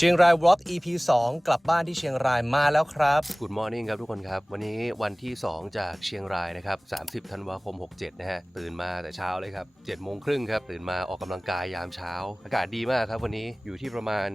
เชียงราย Vlog EP 2 กลับบ้านที่เชียงรายมาแล้วครับ Good Morning ครับทุกคนครับ วันนี้วันที่ 2 จากเชียงรายนะครับ 30 ธันวาคม 67 นะฮะ ตื่นมาแต่เช้าเลยครับ7โมงครึ่งครับ ตื่นมาออกกำลังกายยามเช้า อากาศดีมากครับวันนี้อยู่ที่ประมาณ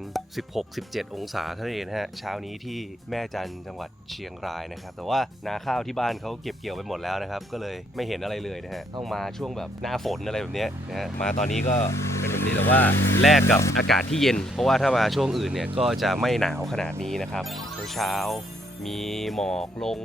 16-17 องศาเท่านั้นเองนะฮะ เช้านี้ที่แม่จันจังหวัดเชียงรายนะครับ แต่ว่านาข้าวที่บ้านเขาเก็บเกี่ยวไปหมดแล้วนะครับ ก็เลยไม่เห็นอะไรเลยนะฮะ ต้องมาช่วงแบบหน้าฝนอะไรแบบเนี้ยนะฮะ มาตอนนี้ก็เป็นแบบนี้แต่ว่าแลกกับอากาศที่เย็น เพราะว่าถ้ามาช่วงอื่นเนี่ยก็จะไม่หนาวขนาดนี้นะครับ เช้าๆมีหมอกลง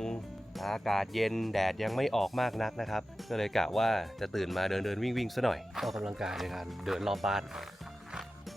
อากาศเย็นแดดยังไม่ออกมากนักนะครับ ก็เลยกะว่าจะตื่นมาเดินเดินวิ่งวิ่งซะหน่อยออกกำลังกายในการเดินรอบบ้าน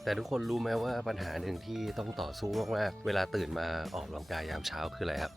แต่ทุกคนรู้ไหมว่าปัญหาหนึ่งที่ต้องต่อสู้มากๆ เวลาตื่นมาออกกำลังกายยามเช้าคืออะไรครับ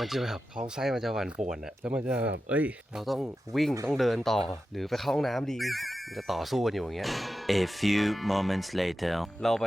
มันจะแบบท้องไส้มันจะหวั่นป่วนอะแล้วมันจะแบบเอ้ย เราต้องวิ่งต้องเดินต่อ หรือไปเข้าห้องน้ำดี มันจะต่อสู้กันอยู่อย่างเงี้ย A few moments later. เราไป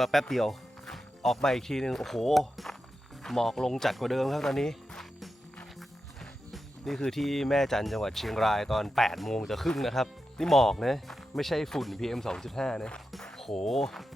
มาแป๊บเดียว ออกมาอีกทีนึงโอ้โห หมอกลงจัดกว่าเดิมครับตอนนี้ นี่คือที่แม่จันทร์จังหวัดเชียงรายตอน 8 โมงจะครึ่งนะครับ นี่หมอกนะ ไม่ใช่ฝุ่น PM 2.5 นะโหเห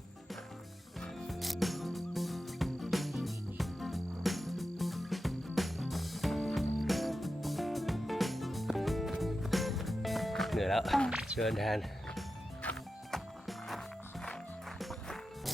เชิญแทน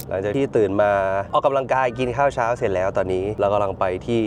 หลังจากที่ตื่นมาออกกำลังกายกินข้าวเช้าเสร็จแล้วตอนนี้เรากำลังไปที่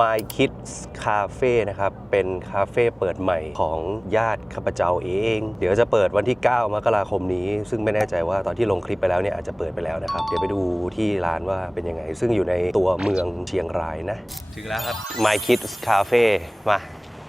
My Kids Cafe นะครับ เป็นคาเฟ่เปิดใหม่ของญาติข้าพเจ้าเอง เดี๋ยวจะเปิดวันที่ 9 มกราคมนี้ ซึ่งไม่แน่ใจว่าตอนที่ลงคลิปไปแล้วเนี่ยอาจจะเปิดไปแล้วนะครับ เดี๋ยวไปดูที่ร้านว่าเป็นยังไง ซึ่งอยู่ในตัวเมืองเชียงรายนะ ถึงแล้วครับ My Kids Cafe มา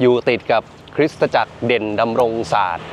อยู่ติดกับคริสตจักรเด่นดำรงศาสตร์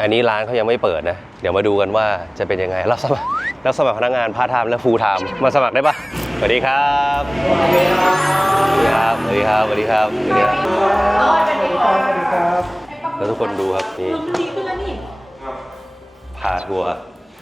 อันนี้ร้านเขายังไม่เปิดนะ เดี๋ยวมาดูกันว่าจะเป็นยังไงรับสมัครรับสมัครพนักงานพาร์ทไทม์และฟูลไทม์มาสมัครได้ปะสวัสดีครับสวัสดีครับสวัสดีครับสวัสดีครับสวัสดีครับแล้วทุกคนดูครับนี่ดีขึ้นแล้วนี่พาทัวร์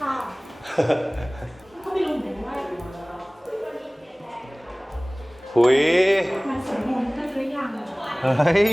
ค่ะก็ไม่รู้เหมือนกันว่าหุยมันสมบูรณ์ขึ้นหรือยังเฮ้ย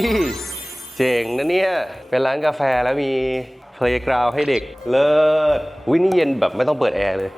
เจ๋งนะเนี่ย เป็นร้านกาแฟแล้วมี เพลย์กราวให้เด็กเลิศวินี่เย็นแบบไม่ต้องเปิดแอร์เลย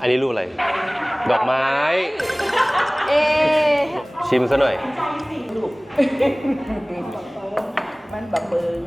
อันนี้รูปอะไร ดอกไม้ เอ๊ชิมซะหน่อย มันแบบเบิง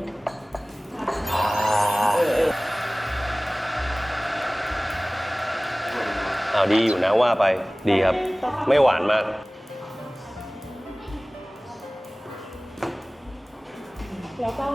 าวดีอยู่นะว่าไปดีครับ ไม่หวานมาก แล้วก็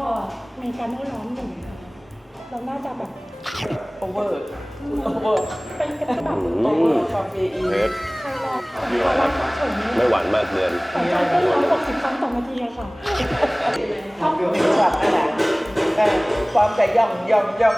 มีการไม่ร้อนหนึ่งค่ะเราน่าจะแบบโอเวอร์โอเวอร์เป็นกระแบบโอเวอร์คาเฟอีนเทสไทยร้อนแต่เราเฉยนี้ไม่หวานมากเกินหัวใจเต้นร้อยหกสิบครั้งต่อนาทีอะค่ะแบบนั่นแหละเออความจะย่องย่องย่อง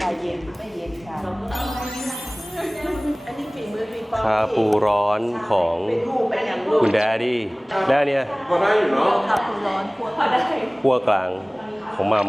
ชาเย็นไม่เย็นค่ะ อันนี้ฝีมือพี่ป้อคาปูร้อนของเป็นรูปเป็นอย่างรูปคุณแดดดี้แล้วเนี่ยคาปูร้อนพวกพอได้ขั้วกลางของมัม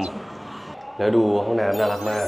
แล้วดูห้องน้ำน่ารักมาก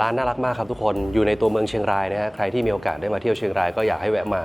ร้านน่ารักมากครับทุกคนอยู่ในตัวเมืองเชียงรายนะฮะใครที่มีโอกาสได้มาเที่ยวเชียงรายก็อยากให้แวะมา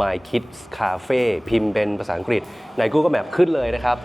My Kids Cafe พิมพ์เป็นภาษาอังกฤษใน Google Map ขึ้นเลยนะครับ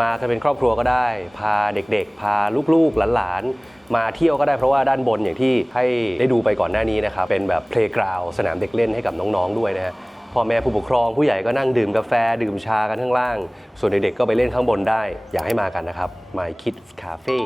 มากันเป็นครอบครัวก็ได้ พาเด็กๆ พาลูกๆหลานๆ มาเที่ยวก็ได้เพราะว่าด้านบนอย่างที่ให้ได้ดูไปก่อนหน้านี้นะครับ เป็นแบบ playground สนามเด็กเล่นให้กับน้องๆด้วยนะฮะพ่อแม่ผู้ปกครองผู้ใหญ่ก็นั่งดื่มกาแฟดื่มชากันข้างล่าง ส่วนเด็กๆก็ไปเล่นข้างบนได้ อยากให้มากันนะครับ My Kids Cafe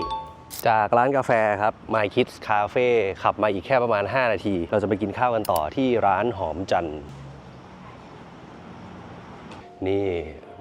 จากร้านกาแฟครับ My Kids Cafe ขับมาอีกแค่ประมาณ 5 นาที เราจะไปกินข้าวกันต่อที่ร้านหอมจันนี่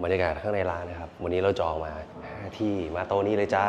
บรรยากาศข้างในร้านนะครับ วันนี้เราจองมา5ที่มาโตนี้เลยจ้า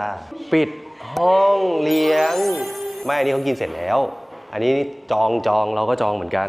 ปิดห้องเลี้ยง ไม่อันนี้เขากินเสร็จแล้ว อันนี้จองจองเราก็จองเหมือนกัน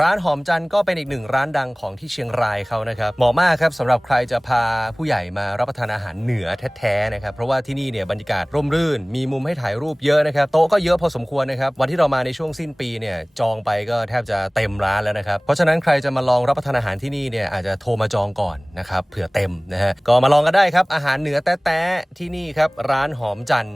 ร้านหอมจันก็เป็นอีกหนึ่งร้านดังของที่เชียงรายเขานะครับเหมาะมากครับสำหรับใครจะพาผู้ใหญ่มารับประทานอาหารเหนือแท้ๆนะครับเพราะว่าที่นี่เนี่ยบรรยากาศร่มรื่น มีมุมให้ถ่ายรูปเยอะนะครับโต๊ะก็เยอะพอสมควรนะครับวันที่เรามาในช่วงสิ้นปีเนี่ยจองไปก็แทบจะเต็มร้านแล้วนะครับเพราะฉะนั้นใครจะมาลองรับประทานอาหารที่นี่เนี่ยอาจจะโทรมาจองก่อนนะครับเผื่อเต็มนะฮะก็มาลองกันได้ครับอาหารเหนือแต๊ะๆที่นี่ครับร้านหอมจัน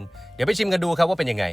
เดี๋ยวไปชิมกันดูครับว่าเป็นยังไง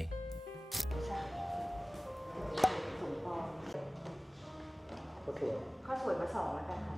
ข้าวสวยมาสองแล้วกันค่ะ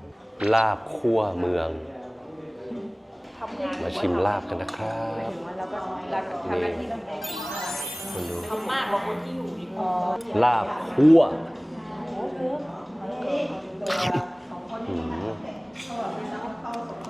ลาบคั่วเมืองทำงานมาชิมลาบกันนะครับถึงว่าเราก็เราทำหน้าที่ทำงานคุณดูทำมากกว่าคนที่อยู่ดีกว่าลาบคั่ว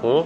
หืม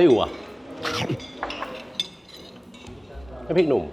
ส้อั่วน้ำพริกหนุ่ม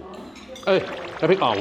เอ้ยน้ำพริกอ่อง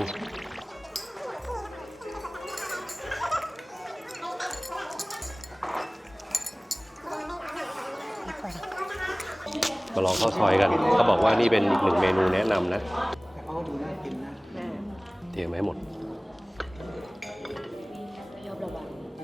มาลองข้าวซอยกันเขาบอกว่านี่เป็นอีกหนึ่งเมนูแนะนำนะเตรียมไว้ให้หมด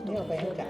นี่เอาไปให้จ๋า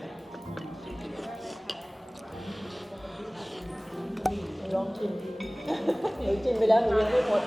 หนูชิมไปแล้วหนูยังไม่หมด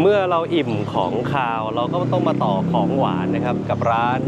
เมื่อเราอิ่มของคาวเราก็ต้องมาต่อของหวานนะครับ กับร้าน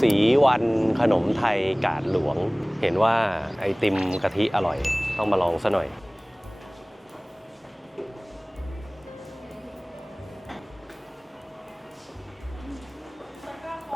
สีวันขนมไทยกาดหลวง เห็นว่าไอติมกะทิอร่อย ต้องมาลองซะหน่อย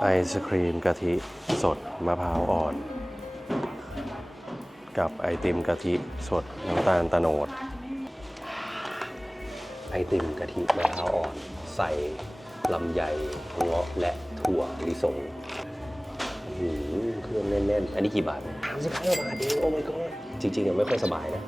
ไอศครีมกะทิสดมะพร้าวอ่อน กับไอติมกะทิสดน้ำตาลตะโนด ไอติมกะทิมะพร้าวอ่อน ใส่ลำไยเงาะและถั่วลิสงอื้อหือเครื่องแน่นๆ อันนี้กี่บาทสามสิบห้าบาทเองโอ้ my god จริงๆยังไม่ค่อยสบายนะ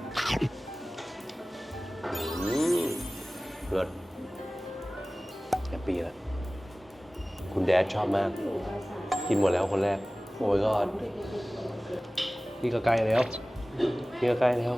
อืมเลิศแฮปปี้แล้ว คุณแดดชอบมาก กินหมดแล้วคนแรก โอ้ my god นี่ก็ใกล้แล้วนี่ก็ใกล้แล้ว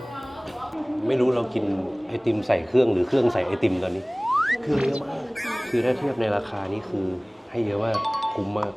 ไม่รู้เรากิน ไอติมใส่เครื่องหรือเครื่องใส่ไอติมตอนนี้คือเยอะมาก คือถ้าเทียบในราคานี่คือให้เยอะมากคุ้มมาก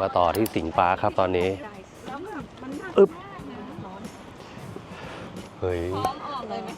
มาต่อที่สิงห์ปาร์คครับตอนนี้อึ๊บเฮ้ย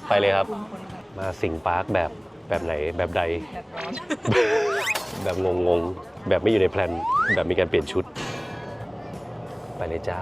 ไปเลยครับ มาสิงห์ปาร์คแบบแบบไหนแบบใด แบบงงๆแบบไม่อยู่ในแพลน แบบมีการเปลี่ยนชุด ไปเลยจ้า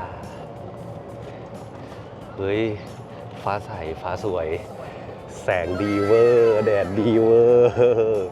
เฮ้ย ฟ้าใส ฟ้าสวย แสงดีเวอร์ แดดดีเวอร์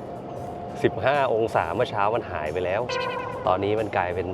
15 องศาเมื่อเช้ามันหายไปแล้ว ตอนนี้มันกลายเป็น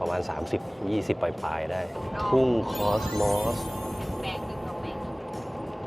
ประมาณ 30 20 ปลายๆได้ ทุ่งคอสมอส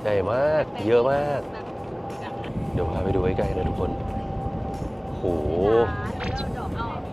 ใหญ่มาก เยอะมาก เดี๋ยวพาไปดูใกล้ๆนะทุกคน โห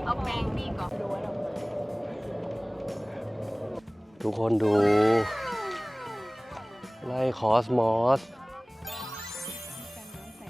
เอาแป้งนี่ก่อนทุกคนดู ไล่คอสมอส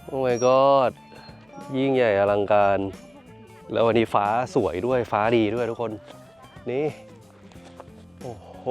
โอ้ my god ยิ่งใหญ่อลังการ แล้ววันนี้ฟ้าสวยด้วยฟ้าดีด้วยทุกคน นี่ โอ้โห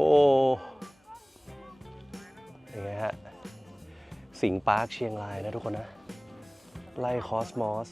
เป็นไงฮะ สิงห์ปาร์คเชียงรายนะทุกคนนะ ไล่คอสมอส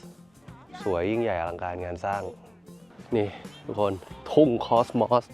สวยยิ่งใหญ่อลังการงานสร้าง นี่ทุกคนทุ่งคอสมอส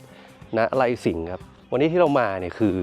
ณไร่สิงห์ครับ วันนี้ที่เรามาเนี่ยคือ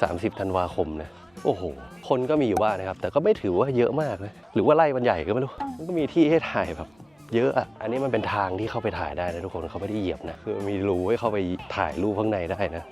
30ธันวาคมนะโอ้โห คนก็มีอยู่บ้างนะครับ แต่ก็ไม่ถือว่าเยอะมากนะ หรือว่าไร่มันใหญ่ก็ไม่รู้ มันก็มีที่ให้ถ่ายแบบเยอะอะอันนี้มันเป็นทางที่เข้าไปถ่ายได้นะทุกคนเขาไม่ได้เหยียบนะ คือมีรูให้เข้าไปถ่ายรูปข้างในได้นะ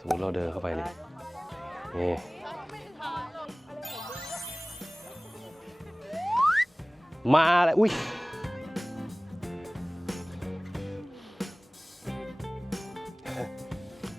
สมมติเราเดินเข้าไปนี่นี่มาแล้วอุ้ย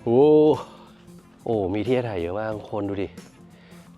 โอ้โอ้มีที่ถ่ายเยอะมากทุกคนดูดิ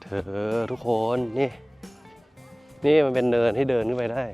เธอทุกคนนี่ นี่มันเป็นเนินให้เดินขึ้นไปได้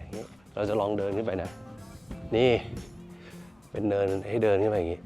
เราจะลองเดินขึ้นไปนะ นี่ เป็นเนินให้เดินขึ้นไปอย่างงี้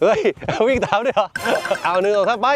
เฮ้ย วิ่งตามด้วยเหรอ เอาหนึ่งเอาครับไป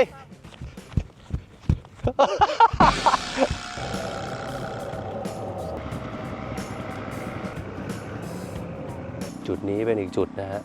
นี้เป็นอีกจุดนะฮะ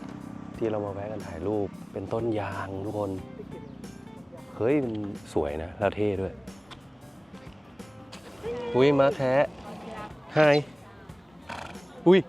ที่เรามาแวะกันถ่ายรูปเป็นต้นยางทุกคน เฮ้ยมันสวยนะแล้วเท่ด้วยอุ้ยมาแท้ไฮอุ้ย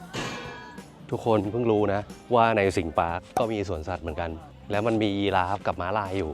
ทุกคนเพิ่งรู้นะ ว่าในสิงปาร์คก็มีสวนสัตว์เหมือนกัน แล้วมันมียีราฟกับม้าลายอยู่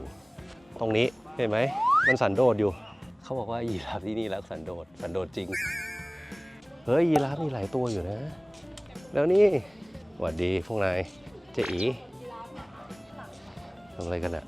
ตรงนี้เห็นไหมมันสันโดษอยู่ เขาบอกว่ายีราฟที่นี่รักสันโดษสันโดษจริง เฮ้ยยีราฟมีหลายตัวอยู่นะ แล้วนี่ หวัดดีพวกนายเจ๊อีทำอะไรกันอะ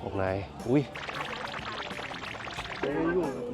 พวกนาย อุ้ย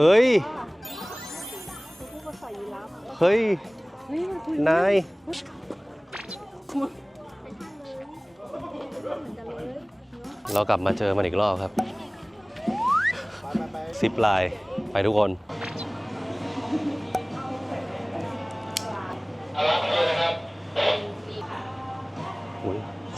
เฮ้ย เฮ้ย นาย เรากลับมาเจอมันอีกรอบครับซิปไลน์ไปทุกคน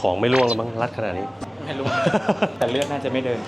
ของไม่ล่วงแล้วมั้งรัดขนาดนี้ ไม่รู้ แต่เลือดน่าจะไม่เดิน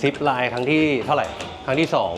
ซิปไลน์ครั้งที่เท่าไหร่ ครั้งที่สอง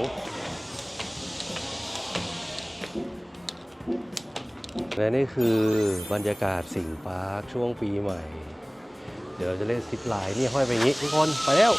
และนี่คือบรรยากาศสิงห์ปาร์คช่วงปีใหม่ เดี๋ยวเราจะเล่นซิปไลน์นี่ห้อยไปอย่างนี้ทุกคนไปแล้ว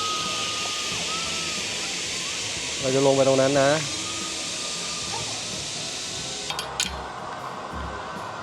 เราจะลงไปตรงนั้นนะ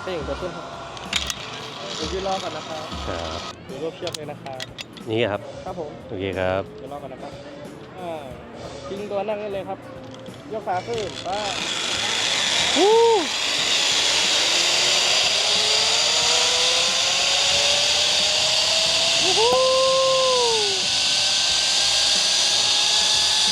เต่งตัวขึ้นครับ เดี๋ยวยืดรอก่อนนะครับครับเดี๋ยวรวบเชือกเลยนะครับนี่ครับครับผมโอเคครับเดี๋ยวรอก่อนนะครับอ่าทิ้งตัวนั่งได้เลยครับ ยกขาขึ้นว่า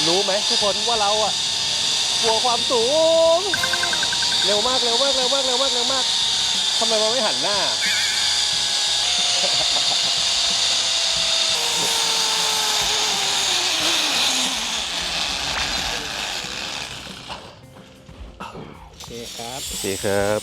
รู้ไหมทุกคนว่าเราอะกลัวความสูง เร็วมากเร็วมากเร็วมากเร็วมากเร็วมากทำไมมันไม่หันหน้า คครับโอเคครับ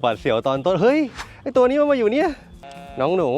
หวาดเสียวตอนต้น เฮ้ย ไอตัวนี้มันมาอยู่เนี่ย น้องหนู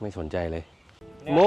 ไม่สนใจเลย โม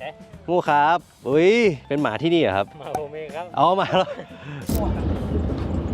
เอ๊ะ โมครับ อุ้ย เป็นหมาที่นี่เหรอครับ มาโฮเมครับเอามาแล้ว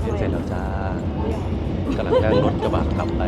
เรียนเสร็จแล้วจ้ากำลังนั่งรถกระบะกลับไป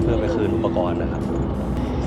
เพื่อไปคืนอุปกรณ์นะครับ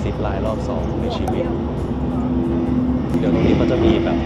ซิปไลน์รอบสองในชีวิต เดี๋ยวตรงนี้ก็จะมีแบบ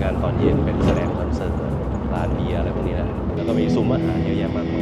งานตอนเย็นเป็นแสดงคอนเสิ ร้านเบียร์อะไรพวกนี้นะ แล้วก็มีซุ้มอาหารเยอะแยะมากม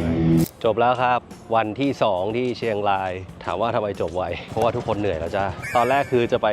าย จบแล้วครับ วันที่ 2 ที่เชียงราย ถามว่าทำไมจบไว เพราะว่าทุกคนเหนื่อยแล้วจ้าตอนแรกคือจะไป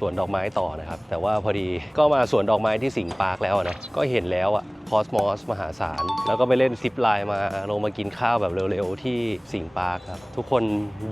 สวนดอกไม้ต่อนะครับ แต่ว่าพอดีก็มาสวนดอกไม้ที่สิงห์ปาร์คแล้วนะก็เห็นแล้วอะคอสมอสมหาศาล แล้วก็ไปเล่นซิปไลน์มาลงมากินข้าวแบบเร็วๆ ที่สิงห์ปาร์คครับ ทุกคน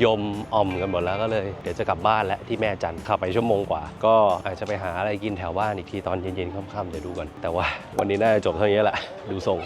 ยมอ่อมกันหมดแล้วก็เลย เดี๋ยวจะกลับบ้านแล้วที่แม่จันขับไปชั่วโมงกว่า ก็อาจจะไปหาอะไรกินแถวบ้านอีกทีตอนเย็นๆค่ำๆเดี๋ยวดูก่อนแต่ว่าวันนี้น่าจะจบเท่านี้แหละดูทรง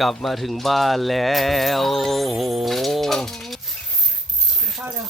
กลับมาถึงบ้านแล้ว โอ้โหกินข้าวเร็ว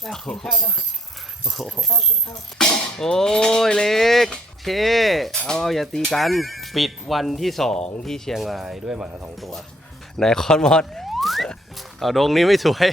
ไปกินข้าวเร็วโอ้โหข้าวกินข้าวโอ้ยเล็กเช่เอาเอาอย่าตีกัน ปิดวันที่สองที่เชียงรายด้วยหมาสองตัวไหนคอนมอสเอาดงนี้ไม่สวย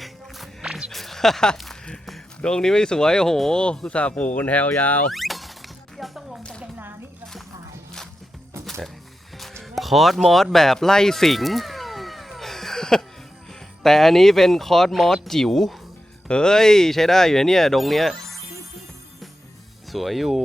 ดงนี้ไม่สวย โอ้โหคุสาห์ปลูกกันแถวยาว คอร์สมอสแบบไล่สิง แต่อันนี้เป็นคอร์สมอสจิ๋ว เฮ้ย ใช้ได้อยู่เนี่ยดงเนี้ย สวยอยู่